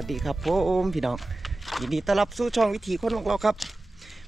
วัสดีครับผมพี่น้องยินดีต้อนรับสู่ช่องวิถีคนของเราครับ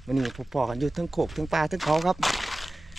วันนี้พบพอกันอยู่ทั้งโขกทั้งป่าทั้งเขาครับ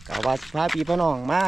กะว่าสิพาพี่พ่อน้องมา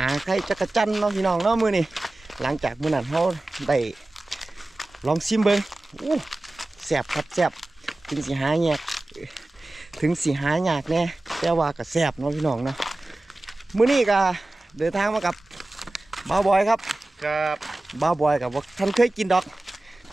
หาไข่จักรจันทร์เนาะพี่น้องเนาะมือนี่หลังจากมื้อนั้นเขาได้ลองชิมเบิงอู้แสบครับแสบถึงสิหาแยกถึงสิหายากแน่แต่ว่าก็แสบเนาะพี่น้องเนาะมื้อนี้ก็เดินทางมากับบ่าวบอยครับ ครับบ้าวบอยกับว่าท่านเคยกินดอก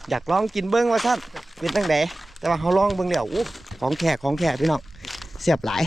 อยากลองกินเบิ้งว่าท่านเป็นตั้งแต่แต่ว่าเขาลองเบิ้งแล้วอู้ของแขกของแขกพี่น้องเสียบหลาย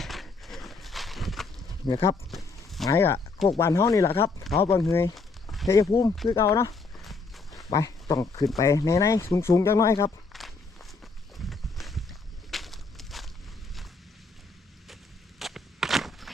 เนี่ยครับไม้อะโคกบานเฮานี่แหละครับเขาบางเฮยชัยภูมิคือเก่าเนาะไปต้องขึ้นไปในในสูงสูงๆจังน้อยครับ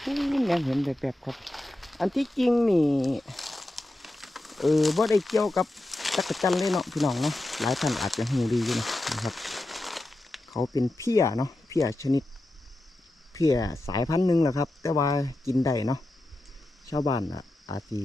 อู้แม่นเห็นแบบๆครับ อันที่จริงนี่เออบ่ได้เกี่ยวกับ จักรจันทร์เลยเนาะพี่น้องเนาะหลายท่านอาจจะหูดีอยู่นะครับ เขาเป็นเพี้ยเนาะเพี้ยชนิด เพี้ยสายพันธุ์หนึ่งแหละครับ แต่ว่ากินได้เนาะชาวบ้านอะอาจจะ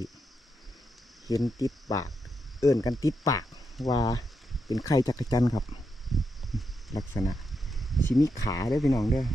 เห็นติดปาก เอิ่นกันติดปากว่าเป็นไข่จักรจันทร์ครับ ลักษณะสิมีขาเด้พี่น้องเด้อ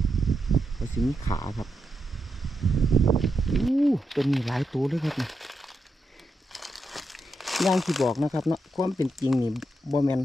เขาสิมีขาครับอู้ตัวนี้หลายตัวเลยครับนี่ อย่างที่บอกนะครับเนาะความเป็นจริงนี่บ่แมน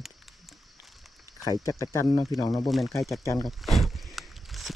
ไข่จักรจันทร์นะพี่น้องเนาะบ่แมนไข่จักรจันทร์ครับ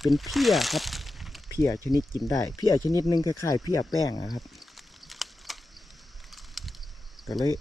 เป็นเพี้ยครับ เพี้ยชนิดกินได้เพี้ยชนิดหนึงคล้ายๆเพี้ยแป้งอะครับก็เลย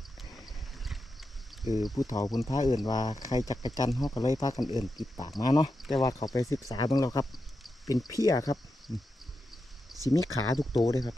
เออผู้เฒ่าผู้ท้าเอื่นว่าไข่จักรจันทร์เขาก็เลยพากันเอื่นติดปากมาเนาะแต่ว่าเขาไปศึกษาบ้างแล้วครับ เป็นเพี้ยครับสิมีขาทุกโตวเลยครับ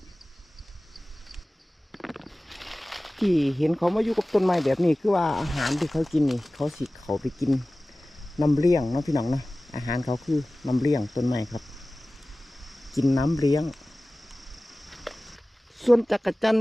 ที่เห็นเขามาอยู่กับต้นไม้แบบนี้คือว่าอาหารที่เขากินนี่ เขาสิเขาไปกินน้ำเลี้ยงเนาะพี่น้องนะอาหารเขาคือน้ำเลี้ยงต้นไม้ครับ กินน้ำเลี้ยง ส่วนจักรจัน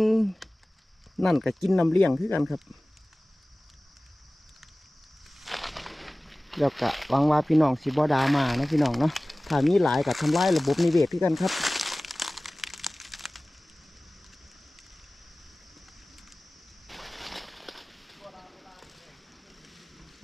นั่นก็กินน้ำเลี้ยงคือกันครับแล้วก็หวังว่าพี่น้องสิบอดามานะพี่น้องเนาะถ้ามีหลายกับทำลายระบบนิเวศคือกันครับ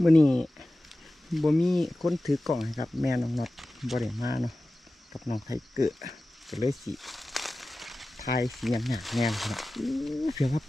มื่อนี้บ่มีคนถือกล่องครับ แม่น้องน็อตบ่ได้มาเนาะกับน้องไทเกิดก็เลยสิทายเสียงหนักแน่นครับอู้เพียงครับ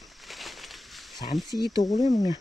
สามสี่ตัวเลยมึงเนี่ย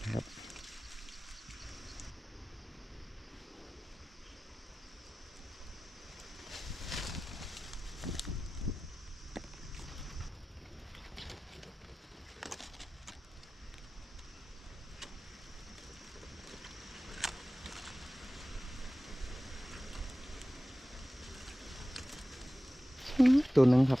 ตัวหนึ่งครับ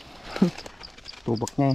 ตัวบักแง่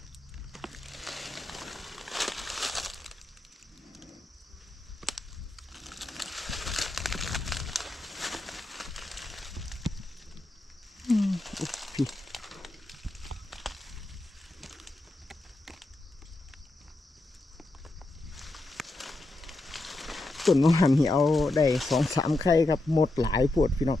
ส่วนน้องหันนี่ยวได้สองสามไข่ครับหมดหลายปวดพี่น้อง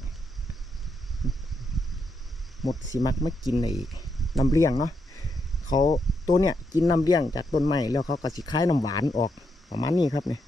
หมดสิมักมากินในน้ำเลี้ยงเนาะเขาตัวเนี้ยกินน้ำเลี้ยงจากต้นไม้แล้วเขาก็สิคล้ายน้ำหวานออกประมาณนี้ครับเนี่ย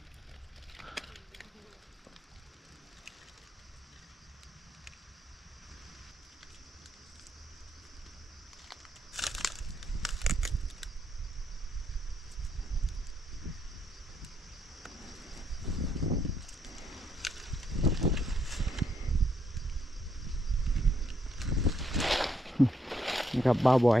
ครับบ้าบอย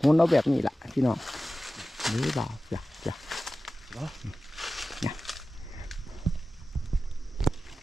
หุนเอาแบบนี้แหละพี่น้องหรือเปล่าจ้ะจ้ะ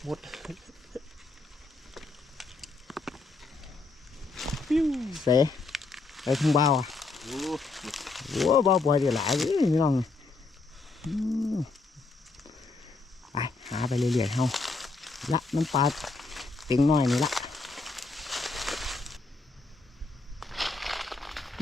หมดปีเสไปทางบ้าวอะโอ้โอ้บ้าบอยเดี๋ยวหลายพี่น้องไปหาไปเรื่อยๆเฮาละน้ำปลาเต็งน้อยนี่ละ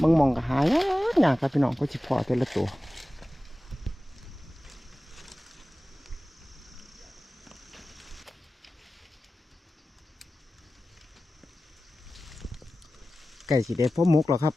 มึงมองก็หายากยากครับพี่น้องก็สิพอแต่ละตัวไก่สีแดงพ่อมุกหรอครับ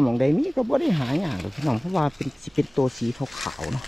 ามองใดนี้ก็บ่ได้หาอย่างหรอกพี่น้องเพราะว่าเป็นสิเป็นตัวสีขาวๆเนาะ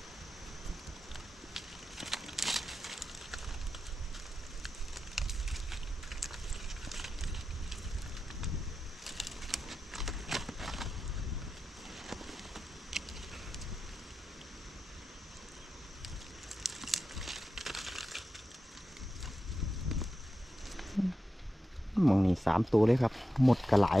มองนี้สามตัวเลยครับ หมดกระหลาย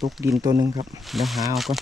ตกดินตัวหนึ่งครับ เดี๋ยวหาเอาก่อน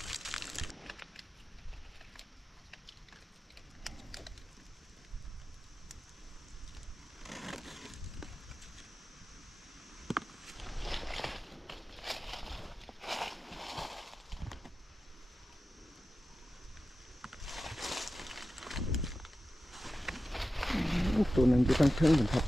ตัวหนึ่งอยู่ตั้งเทิงผมครับ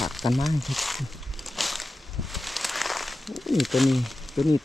หั กันมากครับนี่ตัวนี้ตัวนี้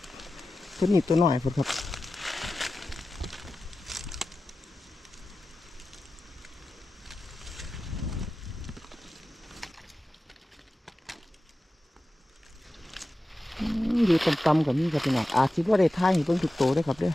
ตัวนี้ตัวหน่อยพอครับอยู่ต่ำๆกับนี่ครับพี่น้องอาจคิดว่าได้ท่ายเพิ่งถูกโตได้ครับเด้อ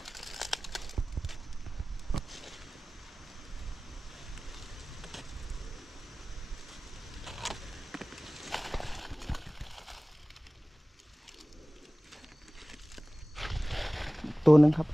ตัวหนึงครับ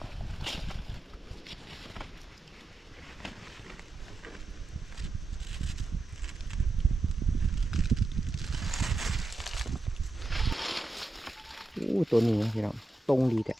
อู้ตัวนี้นะพี่น้องตรงดีแต่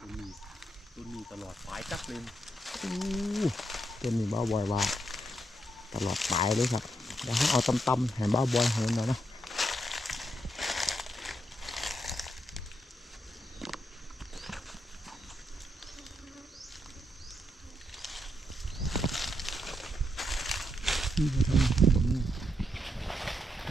ตัวนี้ตัวนี้ตลอดสายจักเลยอู้ตัวนี้บ้าบอยว่า ตลอดสายเลยครับเดี๋ยวให้เอาตำๆให้บ้าบอยเห็นหน่อยเนาะ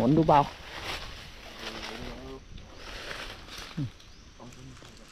นดูเบา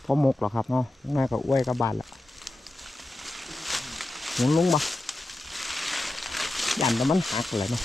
พอหมกหรอครับเนาะง่ายกับอ้วยกับบาดละหมุนลงบ่ยันแล้วมันหักเลยเนาะ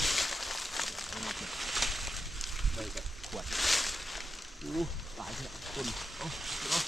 ใบกับขวดอู้หลายเนี่ยคนเอาเอา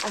เอา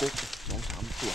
กุ๊กสองสามตัว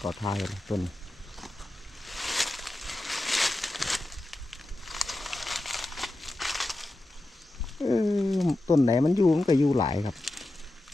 ขอทายเลยต้นต้นไหนมันอยู่มันก็อยู่หลายครับ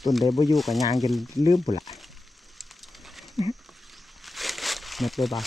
ต้นใดบ่อยู่กับยางจะลืมปุ่นละเน็บเลยบ้า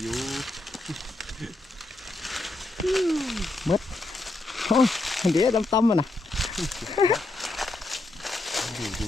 อยู่มดโอ้เดี๋ยวตำตำมันนะดูดู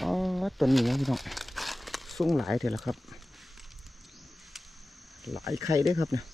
อ๋อตัวนี้นะพี่น้องสูงหลายเถอะละครับ หลายไข่ด้วยครับเนี่ย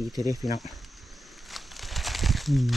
ดีเถอะเด้พี่น้องอืม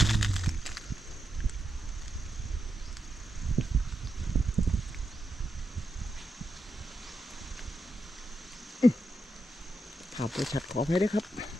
ภาพไปชัดขออภัยด้วยครับ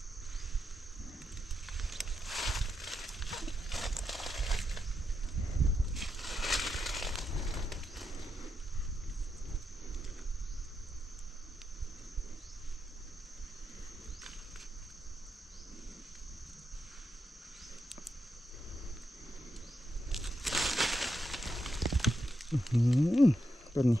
ต้นนี้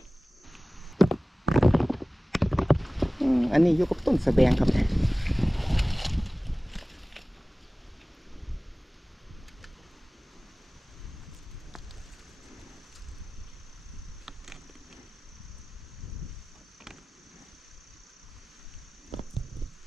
อันนี้อยู่กับต้นสะแบงครับ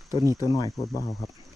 ตัวนี้ตัวหน่อยโพดเบาครับ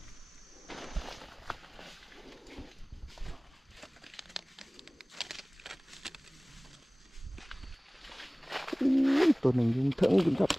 อุ้ยตัวหนึ่งยุงเถิงยุงครับ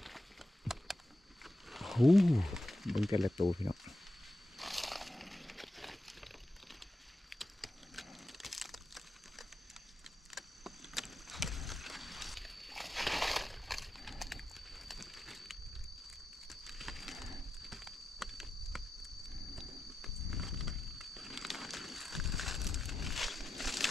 โอ้เบึงแต่ละตัวพี่น้อง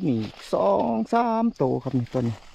ที่นี่สองสามโตครับนี่ตัวนี้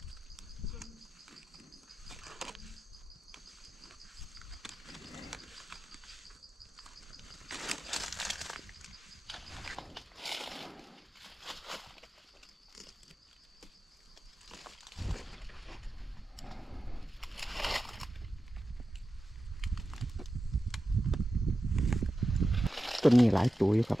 ต้นนี้หลายตัวอยู่ครับ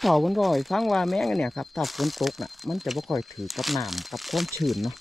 เฒ่ามันบ่อยฟังว่าแม่งอันเนี่ยครับถ้าฝนตกน่ะ มันจะบ่ค่อยถือกับน้ำกับความชื้นเนาะ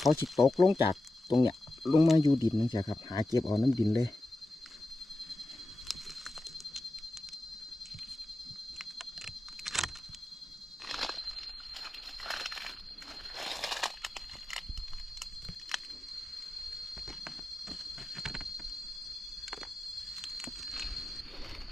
เขาสิตกลงจากตรงเนี้ยลงมาอยู่ดินนั่นจ้ะครับ หาเก็บเอาน้ำดินเลย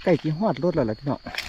ใกล้ที่ฮอดรถแล้วล่ะพี่น้อง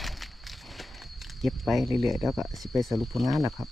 ก็บไปเรื่อยๆแล้วก็สิไปสรุปผลงานแล้วครับ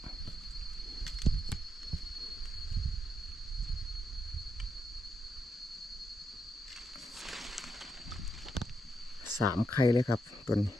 สามไข่เลยครับตัวนี้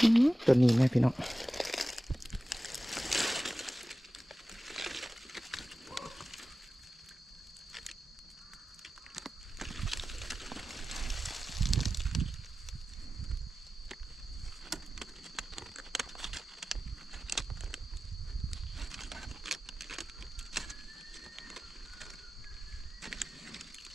อื้อตัวนี้แม่พี่น้อง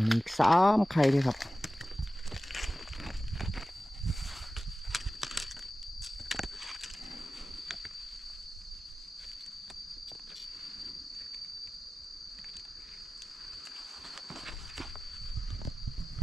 อีกสามไข่เลยครับ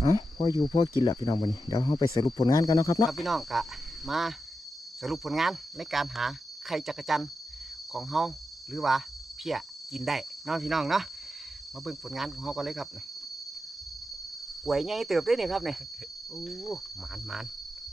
เอ้าพ่ออยู่พ่อกินแหละพี่น้องวันนี้เดี๋ยวเราไปสรุปผลงานกันเนาะครับเนาะพี่น้องกะมาสรุปผลงานในการหาไข่จักรจันของเฮาหรือว่าเพียกินได้เนาะพี่น้องเนาะมาเบิ่งผลงานของเฮากันเลยครับ นี่กล้วยใหญ่เติบได้เนี่ยครับนี่โอ้หมานหมาน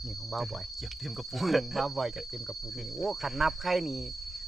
นี่ของบ้าวบ่อยเก็บเต็มกระปุกหนึ่งบ้าวบ่อยจากเต็มกระปุกนี่โอ้ขันนับไข่นี่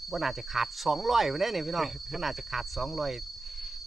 ว่าน่าจะขาดสองร้อยไปได้เนี่ยพี่น้องว่าน่าจะขาดสองร้อย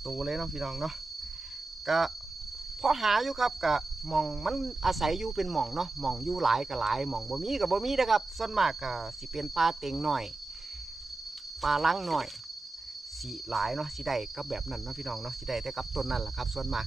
ตัวเลยเนาะพี่น้องเนาะก็พอหาอยู่ครับกับหมองมันอาศัยอยู่เป็นหม่องเนาะหม่องอยู่หลายกับหลายหม่องบ่มีกับบ่มีนะครับส่วนมากก็สิเป็นปลาเต็งหน่อยปลาลังหน่อยสีหลายเนาะสิได้ก็แบบนั้นเนาะพี่น้องเนาะสิได้แต่กับต้นนั่นแหละครับ ส่วนมาก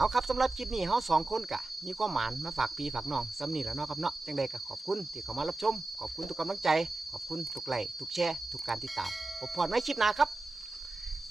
เอาครับสำหรับคลิปนี้เฮาสองคนกะมีความหมานมาฝากพี่ฝากน้องสำนีแล้วเนาะครับเนาะจังใดกะขอบคุณที่เข้ามารับชม ขอบคุณทุกกำลังใจ ขอบคุณทุกไลค์ทุกแชร์ทุกการติดตามพบพรไม่คลิปหน้าครับ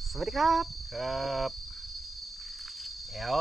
สวัสดีครับ ครับแอว